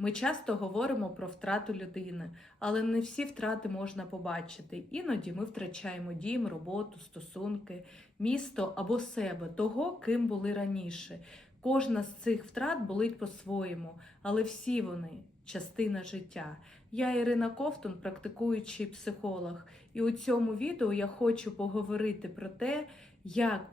Ми часто говоримо про втрату людини, але не всі втрати можна побачити. Іноді ми втрачаємо дім, роботу, стосунки, місто або себе, того, ким були раніше. Кожна з цих втрат болить по-своєму, але всі вони частина життя. Я Ірина Ковтун, практикуючий психолог, і у цьому відео я хочу поговорити про те, як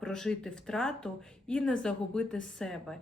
прожити втрату і не загубити себе.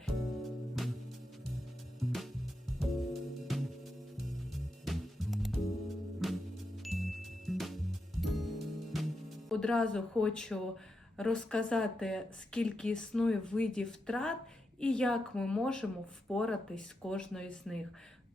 Одразу хочу розказати, скільки існує видів втрат і як ми можемо впоратись з кожною з них.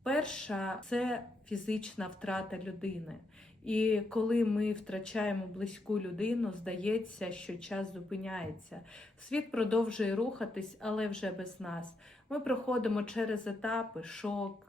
Перша це фізична втрата людини. І коли ми втрачаємо близьку людину, здається, що час зупиняється. Світ продовжує рухатись, але вже без нас. Ми проходимо через етапи шок,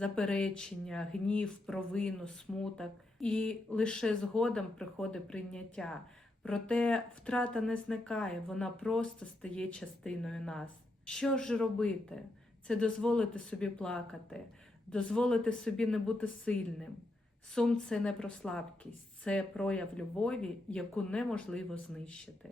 заперечення, гнів, провину, смуток. І лише згодом приходить прийняття. Проте втрата не зникає, вона просто стає частиною нас. Що ж робити? Це дозволити собі плакати, дозволити собі не бути сильним. Сум це не про слабкість, це прояв любові, яку неможливо знищити.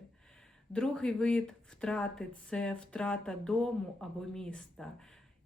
Другий вид втрати це втрата дому або міста.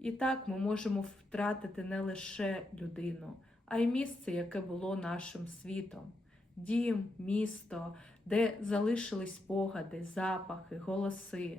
І так ми можемо втратити не лише людину, а й місце, яке було нашим світом. Дім, місто, де залишились спогади, запахи, голоси.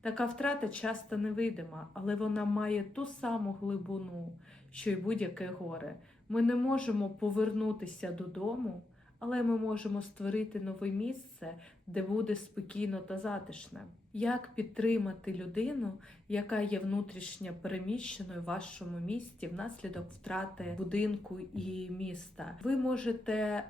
Така втрата часто невидима, але вона має ту саму глибину, що й будь-яке горе. Ми не можемо повернутися додому, але ми можемо створити нове місце, де буде спокійно та затишне. Як підтримати людину, яка є внутрішньо переміщеною в вашому місті внаслідок втрати будинку і міста? Ви можете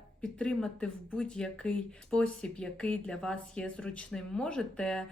підтримати в будь-який спосіб, який для вас є зручним. Можете е,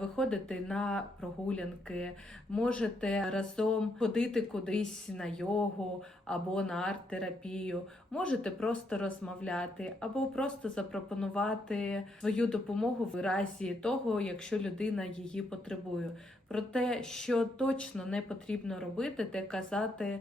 виходити на прогулянки, можете разом ходити кудись на йогу або на арт-терапію, можете просто розмовляти, або просто запропонувати свою допомогу в разі того, якщо людина її потребує. Про те, що точно не потрібно робити, те казати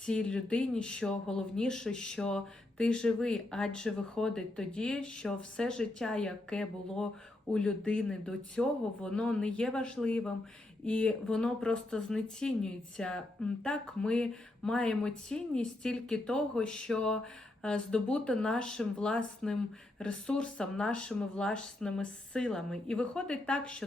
цій людині, що головніше, що ти живий, адже виходить тоді, що все життя, яке було у людини до цього, воно не є важливим і воно просто знецінюється. Так, ми маємо цінність тільки того, що е, здобуто нашим власним ресурсом, нашими власними силами. І виходить так, що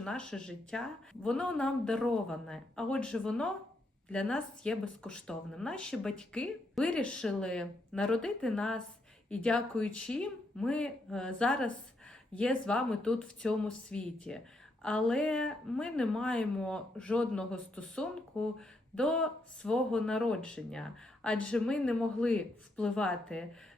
наше життя воно нам дароване, а отже, воно для нас є безкоштовним. Наші батьки вирішили народити нас, і дякуючи їм, ми е, зараз є з вами тут в цьому світі. Але ми не маємо жодного стосунку до свого народження, адже ми не могли впливати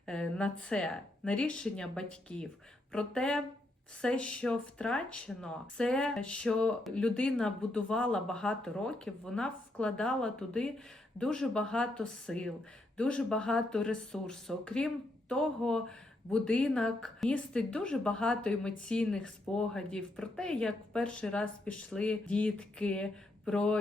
е, на це, на рішення батьків. Проте все, що втрачено, все, що людина будувала багато років, вона вкладала туди дуже багато сил, дуже багато ресурсу. Окрім того, будинок містить дуже багато емоційних спогадів про те, як в перший раз пішли дітки, про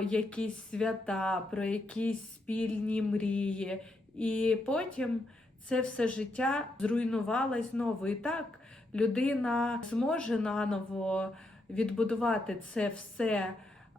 якісь свята, про якісь спільні мрії. І потім це все життя зруйнувалось знову. І так людина зможе наново відбудувати це все.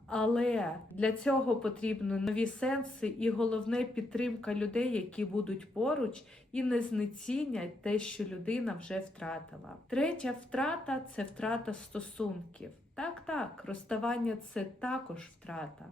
Але для цього потрібно нові сенси і головне підтримка людей, які будуть поруч і не знецінять те, що людина вже втратила. Третя втрата це втрата стосунків. Так, так, розставання це також втрата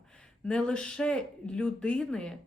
не лише людини,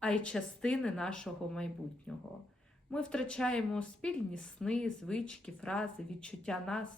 а й частини нашого майбутнього. Ми втрачаємо спільні сни, звички, фрази, відчуття нас.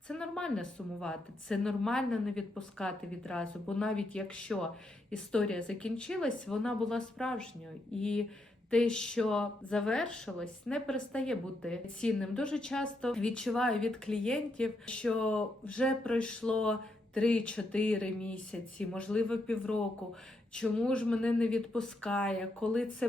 Це нормально сумувати, це нормально не відпускати відразу, бо навіть якщо історія закінчилась, вона була справжньою. І те, що завершилось, не перестає бути цінним. Дуже часто відчуваю від клієнтів, що вже пройшло 3-4 місяці, можливо, півроку. Чому ж мене не відпускає, коли це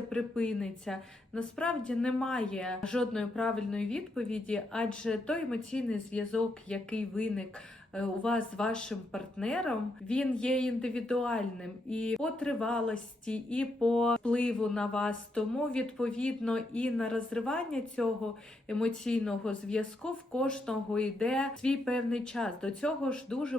припиниться? Насправді немає жодної правильної відповіді, адже той емоційний зв'язок, який виник у вас з вашим партнером, він є індивідуальним і по тривалості, і по впливу на вас. Тому відповідно і на розривання цього емоційного зв'язку в кожного йде свій певний час. До цього ж дуже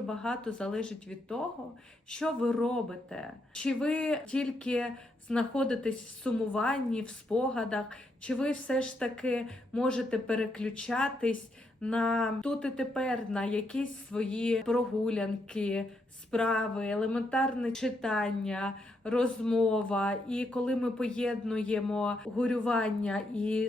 багато залежить від того, що ви робите. Чи ви тільки знаходитесь в сумуванні, в спогадах, чи ви все ж таки можете переключатись на тут і тепер, на якісь свої прогулянки, справи, елементарне читання, розмова. І коли ми поєднуємо горювання і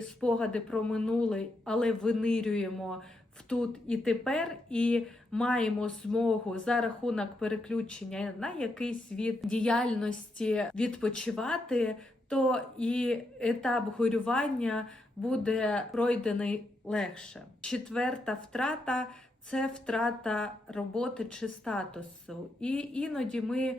спогади про минуле, але винирюємо тут і тепер, і маємо змогу за рахунок переключення на якийсь від діяльності відпочивати, то і етап горювання буде пройдений легше. Четверта втрата це втрата роботи чи статусу. І іноді ми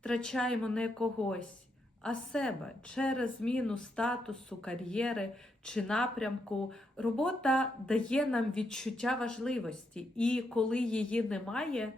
втрачаємо не когось, а себе через зміну статусу, кар'єри чи напрямку. Робота дає нам відчуття важливості, і коли її немає,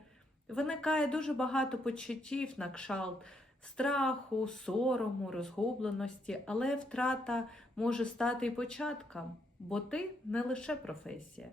виникає дуже багато почуттів на кшалт страху, сорому, розгубленості, але втрата може стати і початком, бо ти не лише професія.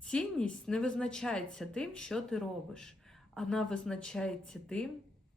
Цінність не визначається тим, що ти робиш, вона визначається тим,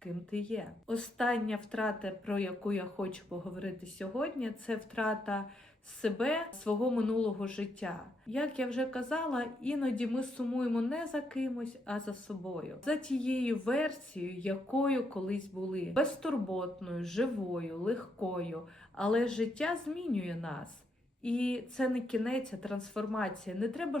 ким ти є. Остання втрата, про яку я хочу поговорити сьогодні, це втрата себе, свого минулого життя. Як я вже казала, іноді ми сумуємо не за кимось, а за собою, за тією версією, якою колись були безтурботною, живою, легкою, але життя змінює нас. І це не кінець, а трансформація. Не треба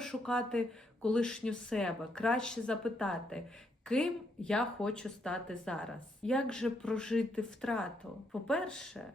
шукати колишню себе, краще запитати, ким я хочу стати зараз. Як же прожити втрату? По-перше,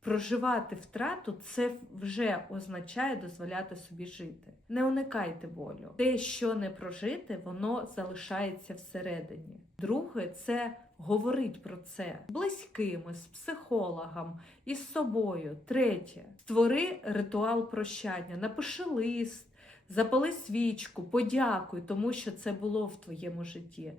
проживати втрату це вже означає дозволяти собі жити. Не уникайте болю. Те, що не прожити, воно залишається всередині. Друге, це говорить про це близькими, з психологом, із собою. Третє, створи ритуал прощання, напиши лист. Запали свічку, подякуй, тому що це було в твоєму житті.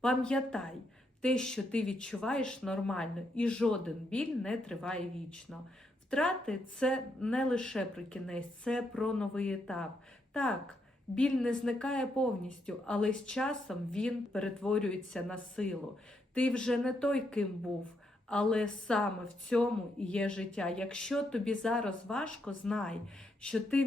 Пам'ятай, те, що ти відчуваєш нормально, і жоден біль не триває вічно. Втрати це не лише про кінець, це про новий етап. Так, біль не зникає повністю, але з часом він перетворюється на силу. Ти вже не той, ким був, але саме в цьому і є життя. Якщо тобі зараз важко, знай, що ти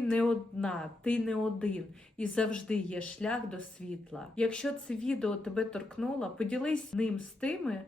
не одна, ти не один і завжди є шлях до світла. Якщо це відео тебе торкнуло, поділись ним з тими,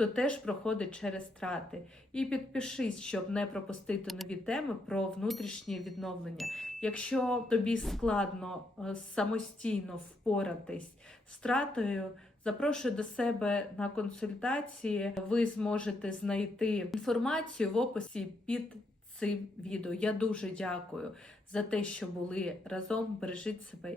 хто теж проходить через втрати. І підпишись, щоб не пропустити нові теми про внутрішнє відновлення. Якщо тобі складно е, самостійно впоратись з втратою, запрошую до себе на консультації. Ви зможете знайти інформацію в описі під цим відео. Я дуже дякую за те, що були разом. Бережіть себе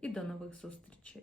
і до нових зустрічей.